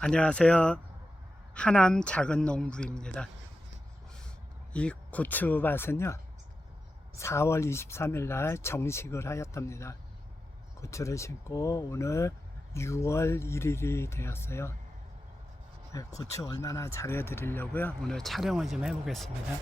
안녕하세요. 하남 작은 농부입니다. 이 고추밭은요, 4월 23일 날 정식을 하였답니다. 고추를 심고 오늘 6월 1일이 되었어요. 네, 고추 얼마나 잘해드리려고요. 오늘 촬영을 좀 해보겠습니다.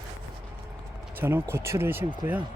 저는 고추를 심고요.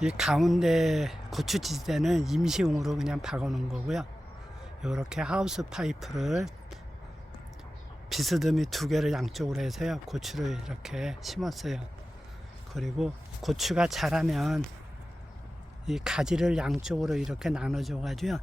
이 가운데 고추 지대는 임시용으로 그냥 박아놓은 거고요. 이렇게 하우스 파이프를 비스듬히 두 개를 양쪽으로 해서요 고추를 이렇게 심었어요. 그리고 고추가 자라면 이 가지를 양쪽으로 이렇게 나눠줘 가지고요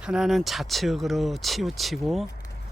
하나는 좌측으로 치우치고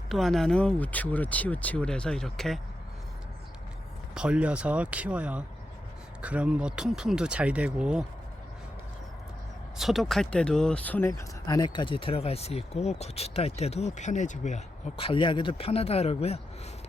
또 하나는 우측으로 치우치고 그래서 이렇게 벌려서 키워요. 그럼 뭐 통풍도 잘 되고 소독할 때도 손에 안에까지 들어갈 수 있고 고추 딸 때도 편해지고요. 어, 관리하기도 편하다 그러고요.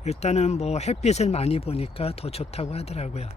일단은 뭐 햇빛을 많이 보니까 더 좋다고 하더라고요.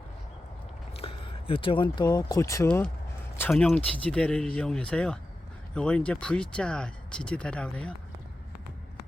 이쪽은 또 고추 전용 지지대를 이용해서요. 요걸 이제 V자 지지대라 그래요.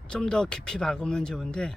좀 더 깊이 박으면 좋은데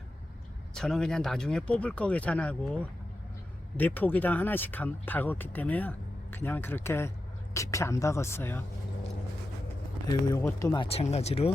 저는 그냥 나중에 뽑을 거 계산하고 네 포기당 하나씩 감- 박았기 때문에 그냥 그렇게 깊이 안 박았어요. 그리고 이것도 마찬가지로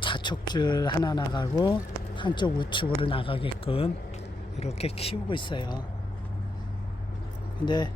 좌측줄 하나 나가고 한쪽 우측으로 나가게끔 이렇게 키우고 있어요. 근데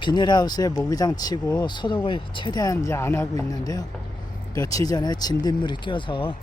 비닐하우스에 모기장 치고 소독을 최대한 이제 안 하고 있는데요. 며칠 전에 진딧물이 껴서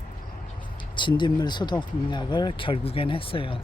진딧물 소독약을 결국엔 했어요.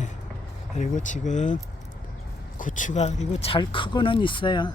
예. 그리고 지금 고추가 그리고 잘 크고는 있어요.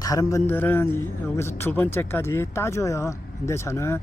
다른 분들은 이- 여기서 두 번째까지 따줘요. 근데 저는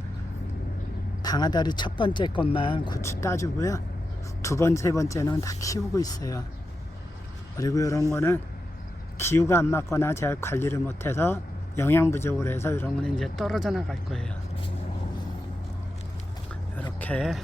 방아다리 첫 번째 것만 고추 따주고요. 두 번, 세 번째는 다 키우고 있어요. 그리고 이런 거는 기후가 안 맞거나 제가 관리를 못해서 영양 부족으로 해서 이런 거는 이제 떨어져 나갈 거예요. 이렇게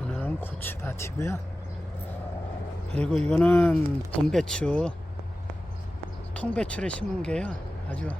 오늘은 고추밭이고요. 그리고 이거는 봄배추 통배추를 심은 게요. 아주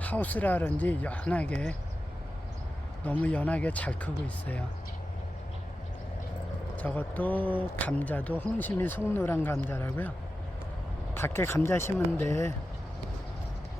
하우스라든지 연하게 너무 연하게 잘 크고 있어요. 저것도 감자도 홍심이 송노란 감자라고요. 밖에 감자 심은데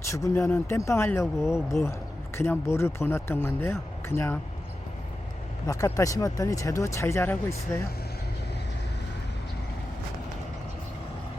죽으면은 땜빵 하려고 뭐 그냥 뭐를 보놨던 건데요. 그냥 막 갖다 심었더니 쟤도 잘 자라고 있어요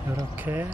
이렇게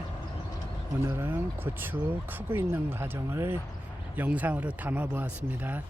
오늘은 고추 크고 있는 과정을 영상으로 담아 보았습니다.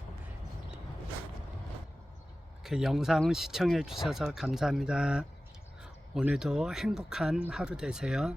그 영상 시청해 주셔서 감사합니다. 오늘도 행복한 하루 되세요.